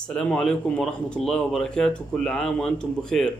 السلام عليكم ورحمة الله وبركاته. كل عام وأنتم بخير.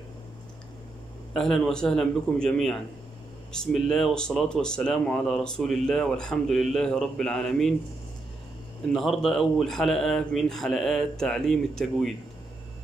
أهلا وسهلا بكم جميعا. بسم الله والصلاة والسلام على رسول الله والحمد لله رب العالمين. النهاردة أول حلقة من حلقات تعليم التجويد.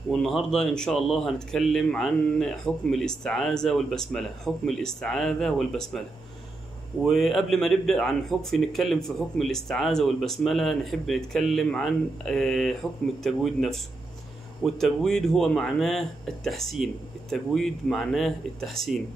والنهاردة إن شاء الله هنتكلم عن حكم الاستعاذة والبسملة. حكم الاستعاذة والبسملة. وقبل ما نبدأ عن حكم نتكلم في حكم الاستعاذة والبسملة نحب نتكلم عن آه، حكم التجويد نفسه. والتجويد هو معناه التحسين التجويد معناه التحسين.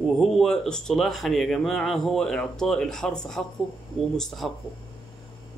وهو اصطلاحا يا جماعة هو إعطاء الحرف حقه ومستحقه.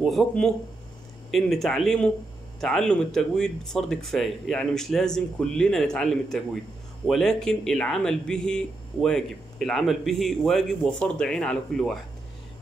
وحكمه إن تعليمه تعلم التجويد فرض كفاية يعني مش لازم كلنا نتعلم التجويد. ولكن العمل به واجب العمل به واجب وفرض عين على كل واحد.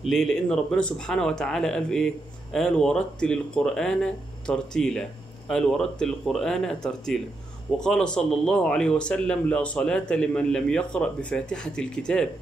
ليه؟ لأن ربنا سبحانه وتعالى قال إيه؟ قال ورتل القرآن ترتيلا. قال ورتل القرآن ترتيلا. وقال صلى الله عليه وسلم لا صلاة لمن لم يقرأ بفاتحة الكتاب.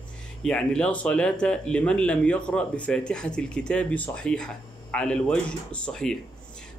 يعني لا صلاة لمن لم يقرأ بفاتحة الكتاب صحيحة على الوجه الصحيح.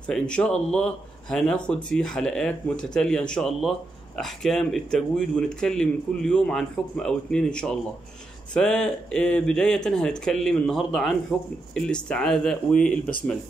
فإن شاء الله هناخد في حلقات متتالية إن شاء الله. أحكام التجويد ونتكلم كل يوم عن حكم أو اتنين إن شاء الله. فبداية هنتكلم النهاردة عن حكم الاستعاذة والبسملة.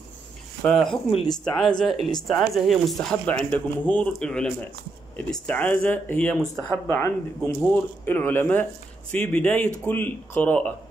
فحكم الاستعاذة الاستعاذة هي مستحبة عند جمهور العلماء. الاستعاذة هي مستحبة عند جمهور العلماء في بداية كل قراءة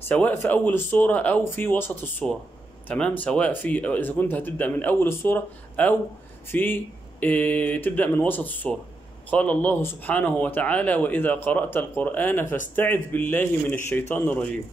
سواء في أول السورة أو في وسط السورة. تمام؟ سواء في إذا كنت هتبدأ من أول السورة أو في إيه، تبدأ من وسط السورة. قال الله سبحانه وتعالى وإذا قرأت القرآن فاستعذ بالله من الشيطان الرجيم.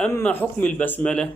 أما حكم البسملة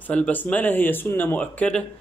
فالبسملة هي سنة مؤكدة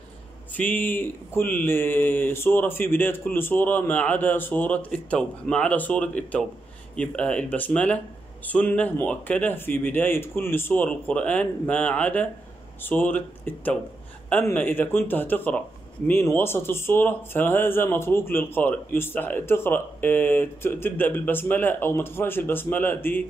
في كل سورة في بداية كل سورة ما عدا سورة التوبة ما عدا سورة التوبة. يبقى البسملة سنة مؤكدة في بداية كل سور القرآن ما عدا سورة التوبة. أما إذا كنت هتقرأ من وسط الصورة فهذا متروك للقارئ. يستح... تقرأ آه، تبدأ بالبسملة أو ما تقرأش البسملة دي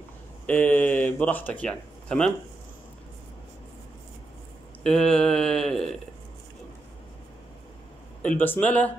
آه، براحتك يعني. تمام؟ آه، البسملة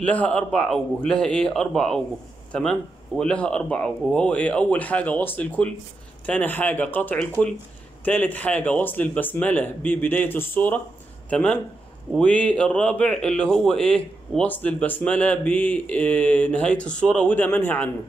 لها أربع أوجه. لها إيه؟ أربع أوجه. تمام؟ ولها أربع أوجه. وهو إيه؟ أول حاجة وصل الكل تاني حاجة قطع الكل تالت حاجة وصل البسملة ببداية السورة تمام؟ والرابع اللي هو إيه؟ وصل البسملة بنهاية السورة وده منهي عنه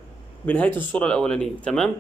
بنهاية السورة الأولانية تمام؟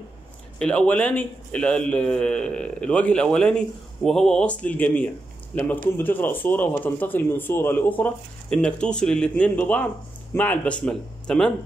الأولاني ال- ال- الوجه الأولاني وهو وصل الجميع. لما تكون بتقرأ سورة وهتنتقل من سورة لأخرى إنك توصل الاتنين ببعض مع البسملة تمام؟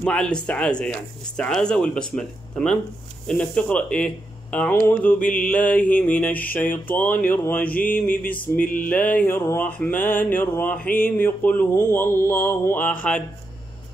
مع الاستعاذة يعني الاستعاذة والبسملة تمام؟ إنك تقرأ إيه؟ أعوذ بالله من الشيطان الرجيم. بسم الله الرحمن الرحيم. قل هو الله أحد.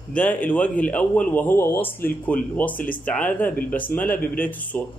ده الوجه الأول وهو وصل الكل وصل الاستعاذة بالبسملة ببداية السورة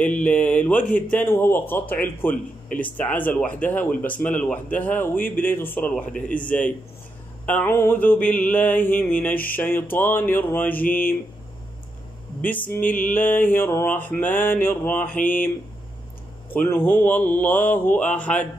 ال- الوجه الثاني وهو قطع الكل الاستعاذة لوحدها والبسملة لوحدها وبداية السورة لوحدها. إزاي؟ أعوذ بالله من الشيطان الرجيم. بسم الله الرحمن الرحيم. قل هو الله أحد.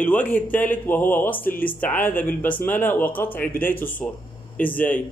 الوجه الثالث وهو وصل الاستعاذة بالبسملة وقطع بداية السورة إزاي؟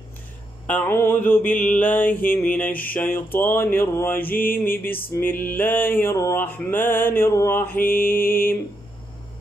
أعوذ بالله من الشيطان الرجيم. بسم الله الرحمن الرحيم.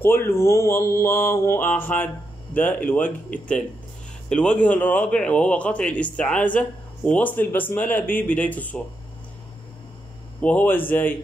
قل هو الله أحد. ده الوجه الثالث. الوجه الرابع وهو قطع الاستعاذة ووصل البسملة ببداية السورة وهو إزاي؟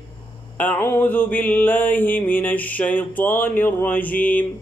أعوذ بالله من الشيطان الرجيم.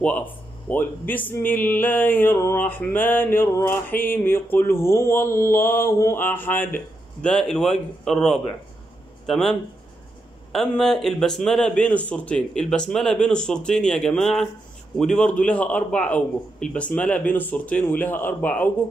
وقف. بسم الله الرحمن الرحيم. قل هو الله أحد. ده الوجه الرابع. تمام؟ أما البسملة بين الصورتين. البسملة بين الصورتين يا جماعة ودي برضو لها أربع أوجه. البسملة بين الصورتين ولها أربع أوجه.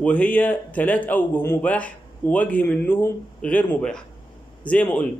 وهي ثلاث أوجه مباح ووجه منهم غير مباح. زي ما قلنا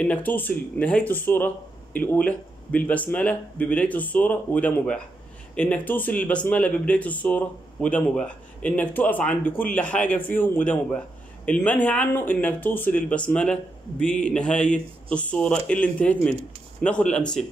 إنك توصل نهاية الصورة الأولى بالبسملة ببداية الصورة وده مباح. إنك توصل البسملة ببداية الصورة وده مباح. إنك تقف عند كل حاجة فيهم وده مباح. المنهي عنه إنك توصل البسملة بنهاية الصورة اللي انتهيت منها. ناخد الأمثلة.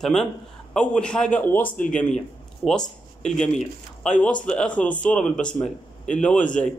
تمام؟ أول حاجة وصل الجميع. وصل الجميع. أي وصل آخر الصورة بالبسملة. اللي هو إزاي؟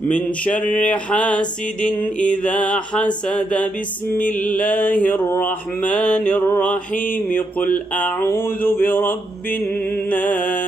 من شر حاسد إذا حسد. بسم الله الرحمن الرحيم. قل أعوذ برب الناس.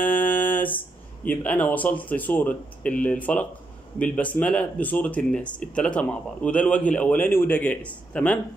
يبقى أنا وصلت سورة الفلق بالبسملة بسورة الناس الثلاثة مع بعض. وده الوجه الأولاني وده جائز. تمام؟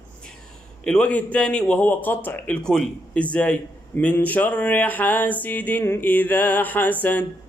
الوجه الثاني وهو قطع الكل. إزاي؟ من شر حاسد إذا حسد.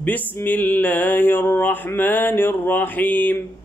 بسم الله الرحمن الرحيم.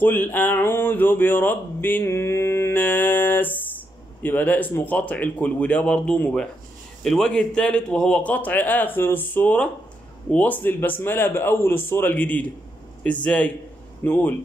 قل أعوذ برب الناس. يبقى ده اسمه قطع الكل وده برضه مباح. الوجه الثالث وهو قطع آخر السورة ووصل البسملة بأول السورة الجديدة. إزاي؟ نقول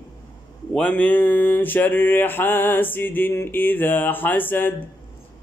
ومن شر حاسد إذا حسد.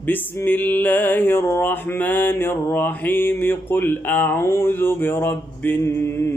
بسم الله الرحمن الرحيم. قل أعوذ برب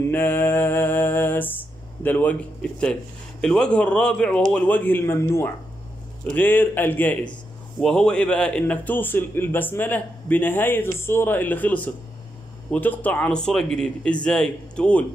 الناس. ده الوجه الثالث الوجه الرابع وهو الوجه الممنوع غير الجائز. وهو إيه بقى؟ إنك توصل البسملة بنهاية الصورة اللي خلصت وتقطع عن الصورة الجديدة. إزاي؟ تقول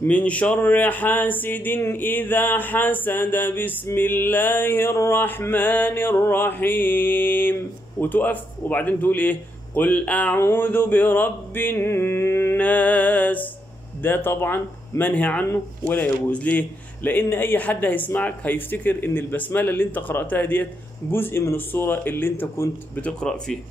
من شر حاسد إذا حسد. بسم الله الرحمن الرحيم. وتقف وبعدين تقول إيه؟ قل أعوذ برب الناس. ده طبعا منهي عنه ولا يجوز. ليه؟ لأن أي حد هيسمعك هيفتكر إن البسملة اللي أنت قرأتها ديت جزء من الصورة اللي أنت كنت بتقرأ فيها.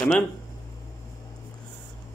تمام؟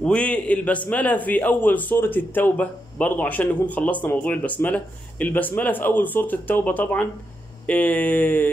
والبسملة في أول سورة التوبة برضو عشان نكون خلصنا موضوع البسملة. البسملة في أول سورة التوبة طبعا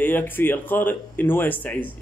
يكفي القارئ إن هو يستعيذ.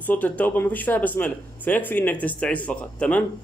سورة التوبة ما فيش فيها بسملة فيكفي إنك تستعيذ فقط. تمام؟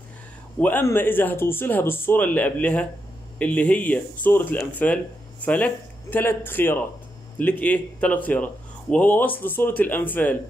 وأما إذا هتوصلها بالصورة اللي قبلها اللي هي سورة الأنفال فلك ثلاث خيارات. لك إيه؟ ثلاث خيارات. وهو وصل سورة الأنفال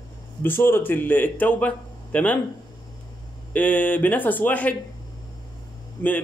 بسورة التوبة تمام؟ بنفس واحد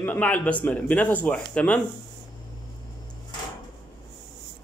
مع البسملة بنفس واحد تمام؟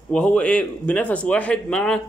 وهو إيه؟ بنفس واحد مع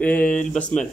إيه البسملة.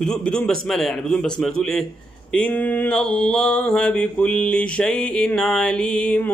بدون بدون بسملة يعني بدون بسملة تقول إيه؟ إن الله بكل شيء عليم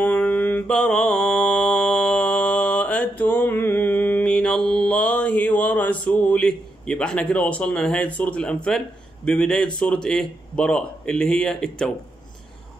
براءة من الله ورسوله. يبقى إحنا كده وصلنا نهاية سورة الأنفال ببداية سورة إيه؟ براءة اللي هي التوبة.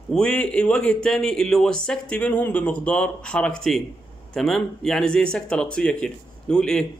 والوجه الثاني اللي هو السكت بينهم بمقدار حركتين تمام؟ يعني زي سكتة لطفية كده. نقول إيه؟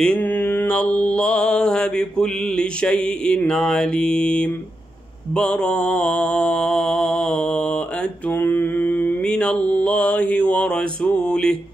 إن الله بكل شيء عليم. براءة من الله ورسوله.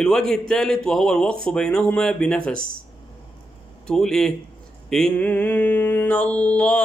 الوجه الثالث وهو الوقف بينهما بنفس. تقول إيه؟ إن الله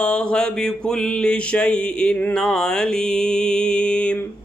بكل شيء عليم.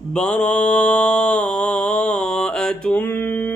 براءة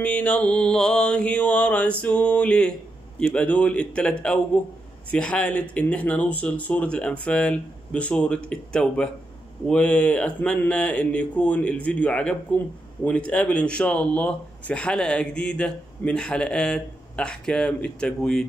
من الله ورسوله. يبقى دول الثلاث أوجه في حالة إن إحنا نوصل سورة الأنفال بسورة التوبة. وأتمنى إن يكون الفيديو عجبكم ونتقابل إن شاء الله في حلقة جديدة من حلقات أحكام التجويد.